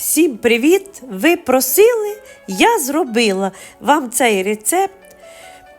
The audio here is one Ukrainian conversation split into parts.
Всім привіт! Ви просили, я зробила вам цей рецепт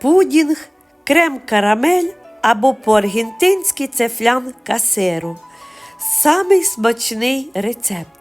пудінг, крем карамель або по-аргентинськи це флян касеру. Самий смачний рецепт.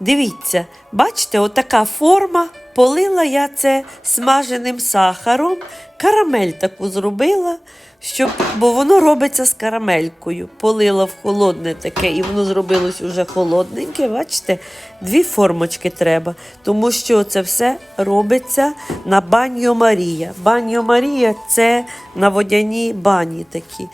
Дивіться, бачите, отака форма. Полила я це смаженим сахаром, карамель таку зробила, щоб, бо воно робиться з карамелькою. Полила в холодне таке, і воно зробилось уже холодненьке. Бачите, дві формочки треба, тому що це все робиться на баньо Марія. Баньо Марія це на водяній бані такі.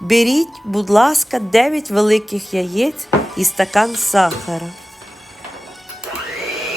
Беріть, будь ласка, 9 великих яєць і стакан сахара.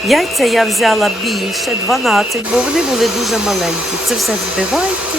Яйця я взяла більше, 12, бо вони були дуже маленькі. Це все збивайте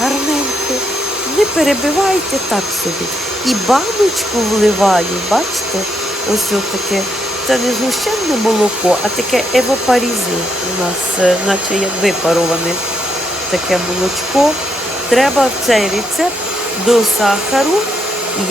гарненько, не перебивайте так собі. І баночку вливаю, бачите, ось таке. Це не згущенне молоко, а таке евопарізи у нас, е, наче як випароване таке молочко. Треба в цей рецепт до сахару,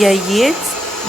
яєць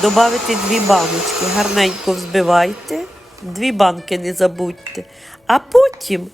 додати дві баночки. Гарненько взбивайте. Дві банки не забудьте. А потім,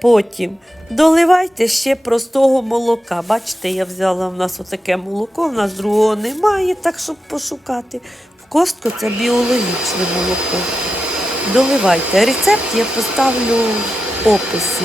потім доливайте ще простого молока. Бачите, я взяла в нас отаке молоко, в нас другого немає, так щоб пошукати. В костку це біологічне молоко. Доливайте. Рецепт я поставлю в описі.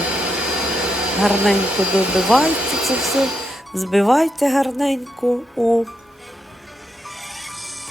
Гарненько добивайте це все, збивайте гарненько, о,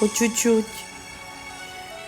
по чуть-чуть.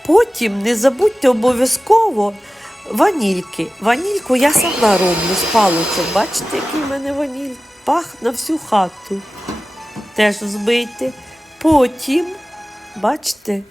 Потім не забудьте обов'язково ванільки. Ванільку я сама роблю з паличок. Бачите, який в мене ваніль? Пах на всю хату. Теж збийте. Потім, бачите,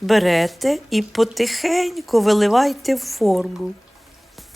берете і потихеньку виливайте в форму.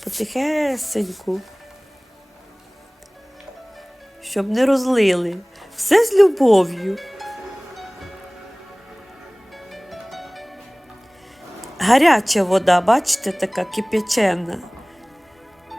Потихесеньку. Щоб не розлили. Все з любов'ю. Гаряча вода, бачите, така кип'ячена.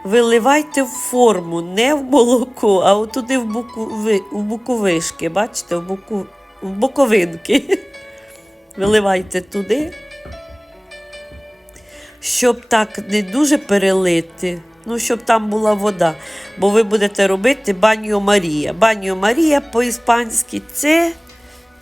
Виливайте в форму, не в молоко, а отуди в, боку, в боковишки, бачите, в, боку, в боковинки. Виливайте туди, щоб так не дуже перелити, ну, щоб там була вода. Бо ви будете робити баньо Марія. Баньо Марія по-іспанськи це,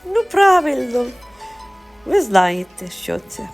ну, правильно, ви знаєте, що це.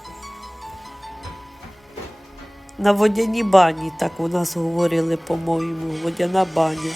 На водяній бані, так у нас говорили, по-моєму, водяна баня.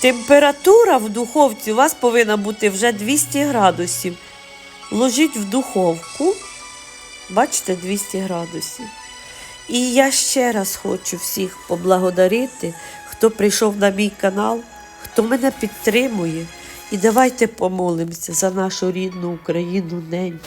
Температура в духовці у вас повинна бути вже 200 градусів. Ложіть в духовку, бачите, 200 градусів. І я ще раз хочу всіх поблагодарити, хто прийшов на мій канал, хто мене підтримує. І давайте помолимося за нашу рідну Україну неньку.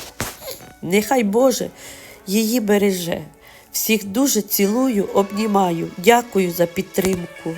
Нехай Боже її береже. Всіх дуже цілую, обнімаю. Дякую за підтримку.